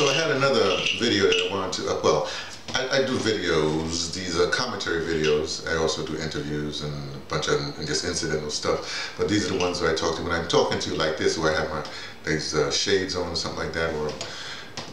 So I had another video that I wanted to, uh, well, I, I, do videos, these are commentary videos. I also do interviews and a bunch of and just incidental stuff. But these are the ones that I talk to when I'm talking to like this, where I have my these uh, shades on or something like that, or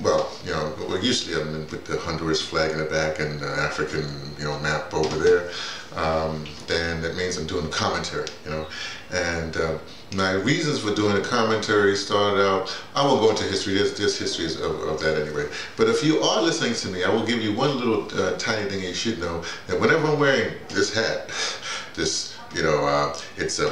well, you know, well, usually I'm with the Honduras flag in the back and the African, you know, map over there. Um, then that means I'm doing a commentary, you know. And uh, my reasons for doing a commentary started out, I won't go into history, there's, there's histories of, of that anyway. But if you are listening to me, I will give you one little uh, tiny thing you should know, that whenever I'm wearing this hat, this, you know, uh, it's a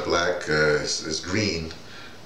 black, uh, it's, it's green,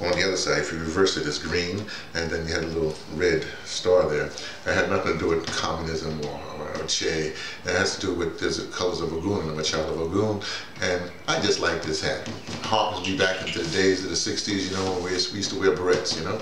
on the other side, if you reverse it, it's green, and then you had a little red star there. It had nothing to do with communism or, or, or Che. It has to do with the colors of Ogun, and I'm a child of Ogun, and I just like this hat. Harkens me back into the days of the 60s, you know, when we used to wear berets, you know.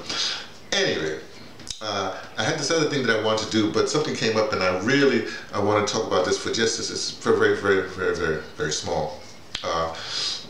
Anyway, uh, I had this other thing that I wanted to do, but something came up, and I really I want to talk about this for just this. It's very, very, very, very, very small. Uh,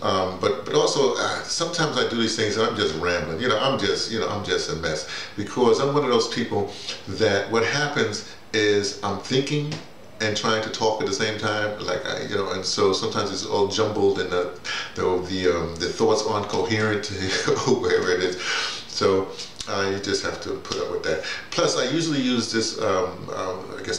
um, but but also uh, sometimes I do these things and I'm just rambling. You know, I'm just you know I'm just a mess because I'm one of those people that what happens is I'm thinking and trying to talk at the same time, like I, you know, and so sometimes it's all jumbled and the the the, um, the thoughts aren't coherent, wherever it is. So uh, just have to put up with that. Plus, I usually use this, um, um, I guess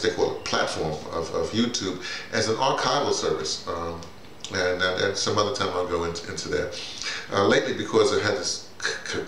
they call it platform of, of YouTube as an archival service. Um, and, and, some other time I'll go into, that. Uh, lately, because I had this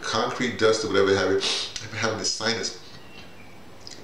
concrete dust or whatever have you, I've been having this sinus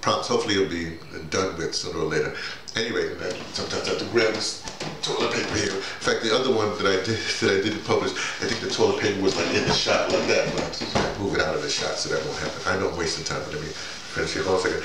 problems. Hopefully, it'll be done with sooner or later. Anyway, sometimes I have to grab this toilet paper here. In fact, the other one that I did that I didn't publish, I think the toilet paper was like in the shot like that, but I move it out of the shot so that won't happen. I know I'm wasting time, but let me finish here. Hold on a second.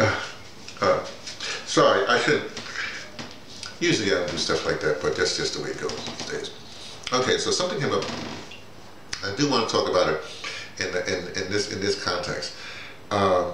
Uh, uh, sorry, I should Usually I don't do stuff like that, but that's just the way it goes these days. Okay, so something came up. I do want to talk about it in, the, in, in this in this context. Um,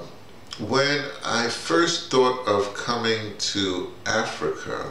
when I first thought of coming to Africa,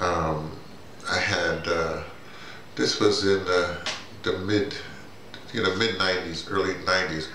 um, I had uh, this was in the, the mid, you know, mid '90s, early '90s.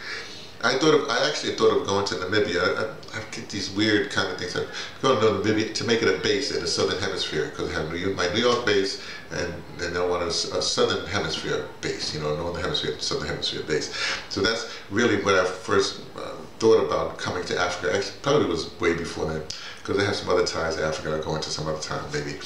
I thought of, I actually thought of going to Namibia. I, I get these weird kind of things. I'm going to Namibia to make it a base in the southern hemisphere because I have New, my New York base and then I want a, a, southern hemisphere base, you know, northern hemisphere, southern hemisphere base. So that's really what I first uh, thought about coming to Africa. Actually, probably was way before that because I have some other ties to Africa. I'll go into some other time maybe.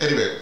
Anyway,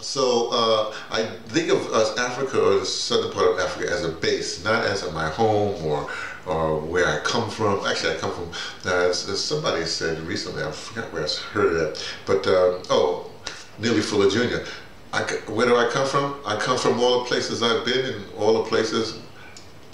so uh, I think of uh, Africa or the southern part of Africa as a base, not as my home or or where I come from. Actually, I come from, uh, as, as, somebody said recently, I forgot where I heard that, but uh, oh, Neely Fuller Jr. I, where do I come from? I come from all the places I've been and all the places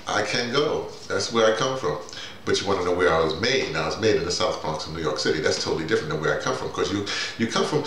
I can go. That's where I come from. But you want to know where I was made. Now, I was made in the South Bronx of New York City. That's totally different than where I come from because you, you come from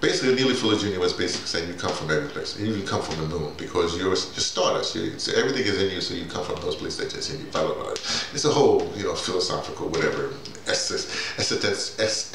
basically Neely Fuller Jr. was basically saying you come from every place. You even come from the moon because you're, you're stardust. You, so everything is in you, so you come from those places that in you. Blah, blah, blah. It's a whole, you know, philosophical, whatever,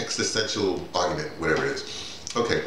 existential argument, whatever it is. Okay.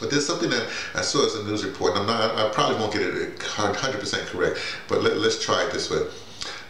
But there's something that I saw as a news report, and I'm not, I probably won't get it 100% correct, but let, let's try it this way.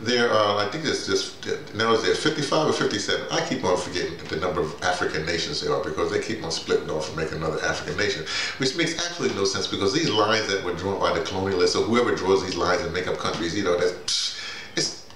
There are, I think it's just, now is there 55 or 57? I keep on forgetting the number of African nations there are because they keep on splitting off and making another African nation, which makes absolutely no sense because these lines that were drawn by the colonialists or whoever draws these lines and make up countries, you know, that's, it's,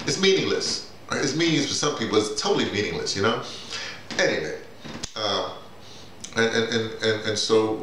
it's meaningless. Right? It's meaningless for some people, it's totally meaningless, you know? Anyway, uh, and, and, and, and, so,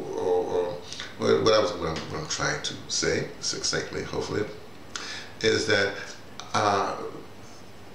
what, I was, what I'm, what I'm trying to say succinctly, hopefully, is that uh,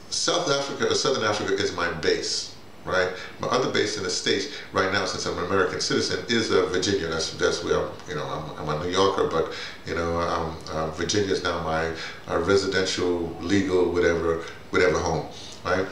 South Africa or Southern Africa is my base, right? My other base in the States right now, since I'm an American citizen, is uh, Virginia. That's that's where I'm, you know I'm, I'm a New Yorker, but you know I'm, uh, Virginia is now my uh, residential, legal, whatever, whatever home, right?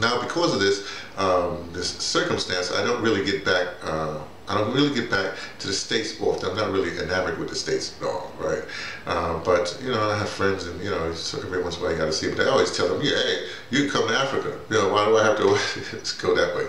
Now, because of this um, this circumstance, I don't really get back uh, I don't really get back to the States often. I'm not really enamored with the States at all, right? Uh, but, you know, I have friends and, you know, every once in a while I got to see, but I always tell them, yeah, hey, you can come to Africa. You know, why do I have to go that way?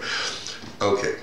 Okay.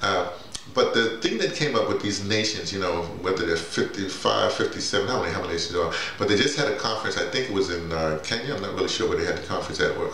Uh, but the thing that came up with these nations, you know, whether they're 55, 57, how many, how many nations are, but they just had a conference, I think it was in uh, Kenya, I'm not really sure where they had the conference at, or.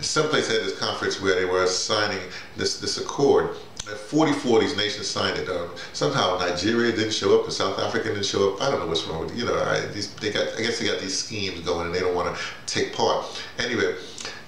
Someplace had this conference where they were signing this, this accord. 44 of these nations signed it. Um, somehow Nigeria didn't show up, and South Africa didn't show up. I don't know what's wrong with you know. I, these, they got, I guess they got these schemes going, and they don't want to take part. Anyway,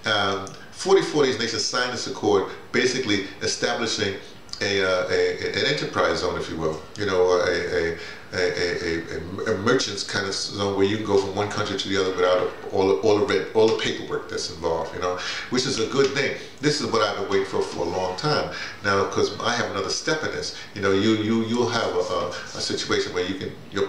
um, 44 of these nations signed this accord, basically establishing a, a, an enterprise zone, if you will, you know, a, a, a, a, merchant's kind of zone where you can go from one country to the other without all all the red, all the paperwork that's involved, you know, which is a good thing. This is what I've been waiting for for a long time. Now, because I have another step in this, you know, you you you'll have a, a, situation where you can your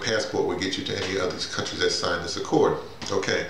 passport will get you to any other countries that signed this accord, okay?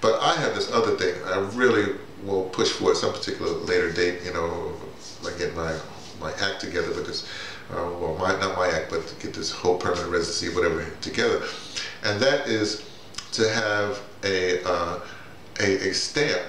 But I have this other thing. I really will push for at some particular later date, you know, like get my my act together with this, uh, well, my, not my act, but to get this whole permanent residency, whatever, together. And that is to have a, uh, a, a, stamp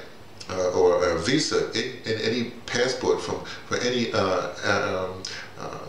uh, or a visa in, in, any passport from for any uh, um, uh,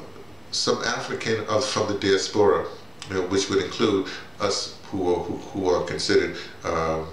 some African from the diaspora, you know, which would include us who are, who, who are considered um,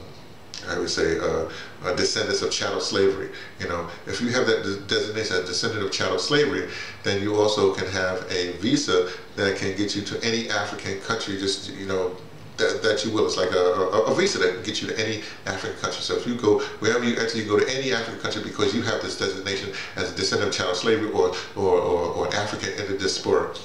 I would say, uh, uh, descendants of chattel slavery. You know, if you have that designation as descendant of chattel slavery, then you also can have a visa that can get you to any African country. Just you know. That, that you will. It's like a, a, a, visa that can get you to any African country. So if you go, wherever you you go to any African country because you have this designation as a descendant of chattel slavery or, or, or, or an African in the diaspora.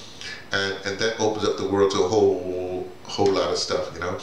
And, and that opens up the world to a whole, whole lot of stuff, you know.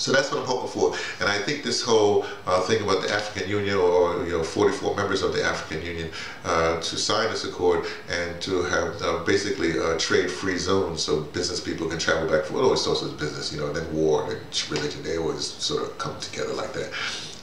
So that's what I'm hoping for. And I think this whole uh, thing about the African Union or you know 44 members of the African Union uh, to sign this accord and to have uh, basically a trade-free zone so business people can travel back for well, always starts business, you know, and then war and religion, they always sort of come together like that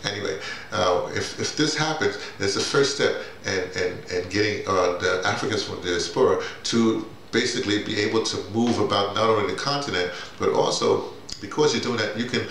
anyway, uh, if, if this happens, it's the first step in, in, in getting uh, the Africans from the diaspora to basically be able to move about not only the continent, but also because you're doing that, you can,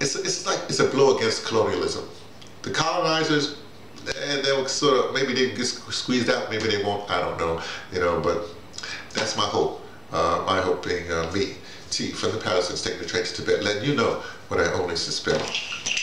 it's, it's like, it's a blow against colonialism. The colonizers, they, they'll sort of, maybe they get squeezed out, maybe they won't, I don't know, you know, but that's my hope. Uh, my hope being uh, me, T, from the Palestinians taking the train to Tibet, letting you know what I only suspect.